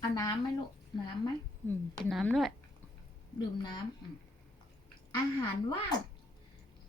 เอาน้ำไหมลูก น้ำไหม อืมกินน้ำด้วย ดื่มน้ำอืมอาหารว่าง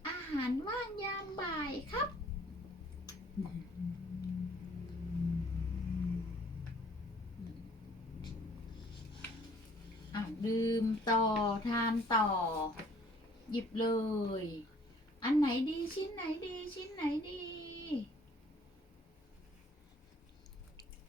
อาหารว่างยามบ่ายครับ อะดื่มต่อทานต่อ หยิบเลย อันไหนดีชิ้นไหนดีชิ้นไหนดี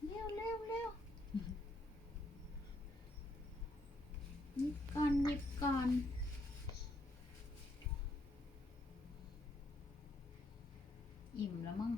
เร็วเร็วเร็วหยิบก่ อนหยิบก่อนอิ่มแล้วมั้ง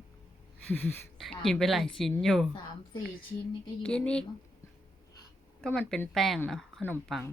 สามกินไปหลายชิ้นอยู่ สามสี่ชิ้นนี่ก็อยู่กินอีก แล้วมั้งก็มันเป็นแป้งเนาะขนมปัง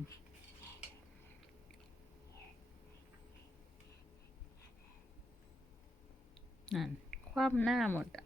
นั่น คว่ำหน้าหมดอะ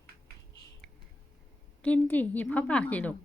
กินดิหยิบเข้าปากสิลูก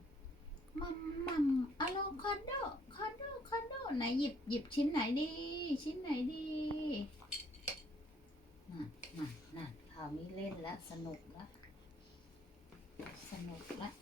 มัมมัมอะโลคาโดคาโดคาโด ไหนหยิบหยิบชิ้นไหนดี ชิ้นไหนดีน่ะน่ะน่ะคราวนี้เล่นแล้วสนุกแล้วสนุกแล้ว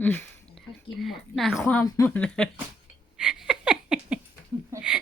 อืมถ้ากินหมดหน้าคว่ำหมดเลย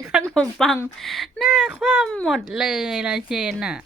ขนมปัง หน้าคว่ำหมดเลยละเจนอะ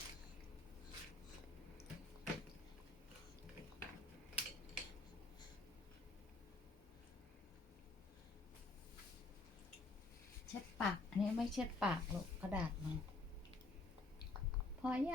เช็ดปาก อันนี้ไม่เช็ดปากหรอกกระดาษมาพอยัง